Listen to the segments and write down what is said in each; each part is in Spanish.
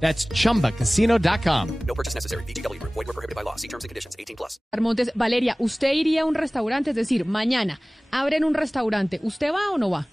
That's chumbacasino.com. No purchase necessary. BGW. Void were prohibited by law. See terms and conditions. 18 plus. Montes, Valeria, ¿usted iría a un restaurante? Es decir, mañana abren un restaurante. ¿Usted va o no va?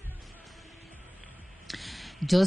Yo,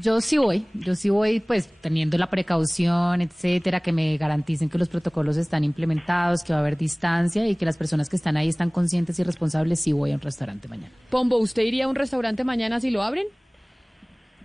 yo sí voy, yo sí voy pues teniendo la precaución, etcétera, que me garanticen que los protocolos están implementados, que va a haber distancia y que las personas que están ahí están conscientes y responsables, sí voy a un restaurante mañana. Pombo, ¿usted iría a un restaurante mañana si lo abren?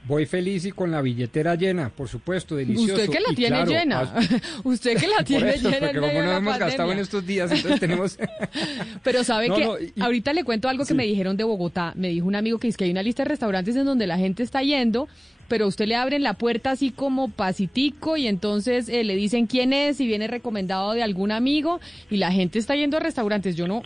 Voy feliz y con la billetera llena, por supuesto, delicioso. Usted que la Y tiene claro, llena. Usted que la tiene eso, llena. en porque como no hemos gastado en estos días, entonces tenemos... Pero sabe No, que no, y- ahorita le cuento algo que sí. me dijeron de Bogotá. Me dijo un amigo que es que hay una lista de restaurantes en donde la gente está yendo, pero usted le abren la puerta así como pasitico y entonces eh, le dicen quién es, si viene recomendado de algún amigo y la gente está yendo a restaurantes. Yo no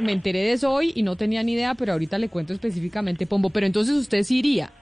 me enteré de eso hoy y no tenía ni idea, pero ahorita le cuento específicamente, Pombo. Pero entonces usted sí iría.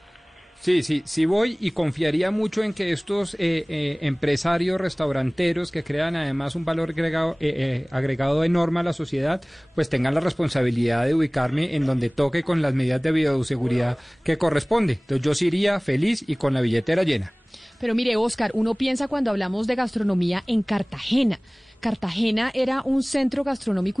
Sí, sí, sí voy y confiaría mucho en que estos eh, eh, empresarios restauranteros que crean además un valor agregado, eh, eh, agregado enorme a la sociedad, pues tengan la responsabilidad de ubicarme en donde toque con las medidas de bioseguridad que corresponde. Entonces yo sí iría feliz y con la billetera llena. Pero mire, Oscar, uno piensa cuando hablamos de gastronomía en Cartagena. Cartagena era un centro gastronómico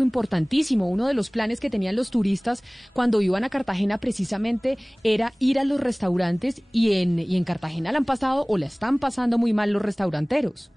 importantísimo. Uno de los planes que tenían los turistas cuando iban a Cartagena precisamente era ir a los restaurantes y en, y en Cartagena la han pasado o la están pasando muy mal los restauranteros.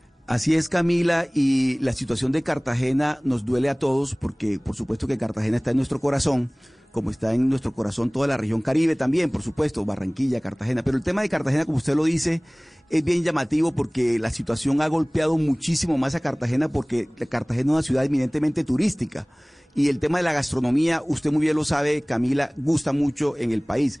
Así es, Camila, y la situación de Cartagena nos duele a todos porque por supuesto que Cartagena está en nuestro corazón, como está en nuestro corazón toda la región Caribe también, por supuesto, Barranquilla, Cartagena. Pero el tema de Cartagena, como usted lo dice, es bien llamativo porque la situación ha golpeado muchísimo más a Cartagena porque Cartagena es una ciudad eminentemente turística. Y el tema de la gastronomía, usted muy bien lo sabe, Camila, gusta mucho en el país.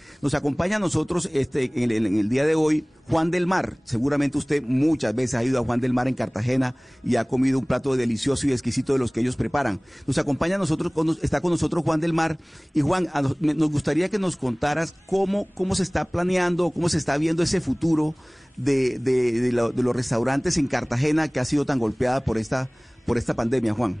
Nos acompaña a nosotros este, en, el, en el día de hoy Juan del Mar. Seguramente usted muchas veces ha ido a Juan del Mar en Cartagena y ha comido un plato delicioso y exquisito de los que ellos preparan. Nos acompaña a nosotros, está con nosotros Juan del Mar. Y Juan, nos, gustaría que nos contaras cómo, cómo se está planeando, cómo se está viendo ese futuro de, de- de de los restaurantes en Cartagena que ha sido tan golpeada por esta, por esta pandemia, Juan.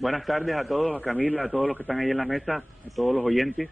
Buenas tardes a todos, a Camila, a todos los que están ahí en la mesa, a todos los oyentes.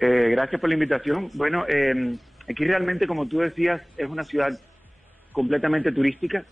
Eh, gracias por la invitación. Bueno, eh, aquí realmente, como tú decías, es una ciudad completamente turística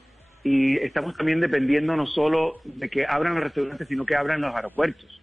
y estamos también dependiendo no solo de que abran los restaurantes, sino que abran los aeropuertos.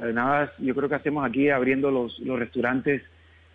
Además, yo creo que hacemos aquí abriendo los, los restaurantes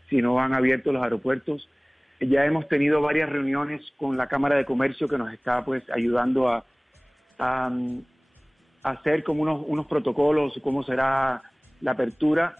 si no han abierto los aeropuertos. Ya hemos tenido varias reuniones con la Cámara de Comercio que nos está pues ayudando a, a, hacer como unos, unos protocolos, cómo será la apertura.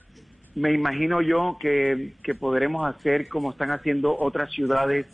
Me imagino yo que, que podremos hacer como están haciendo otras ciudades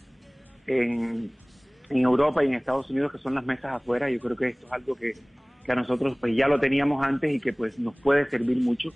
en, en Europa y en Estados Unidos, que son las mesas afuera. Yo creo que esto es algo que, que a nosotros pues ya lo teníamos antes y que pues nos puede servir mucho.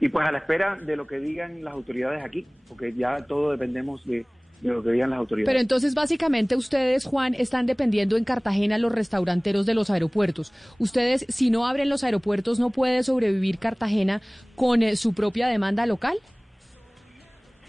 Y pues a la espera de lo que digan las autoridades aquí, porque ya todo dependemos de, de lo que digan las autoridades. Pero entonces, básicamente, ustedes, Juan, están dependiendo en Cartagena los restauranteros de los aeropuertos. Ustedes, si no abren los aeropuertos, ¿no puede sobrevivir Cartagena con eh, su propia demanda local?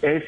es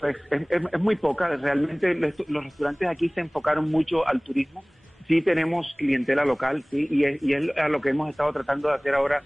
pues es, es- es muy poca. Realmente los, los restaurantes aquí se enfocaron mucho al turismo. Sí tenemos clientela local, sí, y es, y es a lo que hemos estado tratando de hacer ahora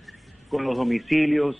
con los domicilios.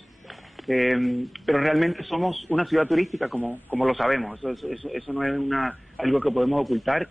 Eh, pero realmente somos una ciudad turística, como, como lo sabemos. Eso, eso, eso- no es una, algo que podemos ocultar.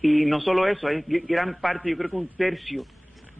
Y no solo eso, hay gr- gran parte, yo creo que un tercio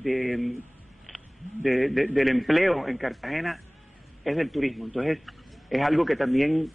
de, de- de- del empleo en Cartagena es del turismo. Entonces, es algo que también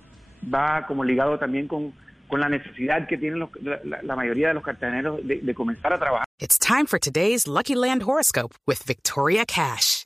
va como ligado también con, con la necesidad que tienen los- la- la mayoría de los cartageneros de, de comenzar a trabajar. It's time for today's Lucky Land horoscope with Victoria Cash.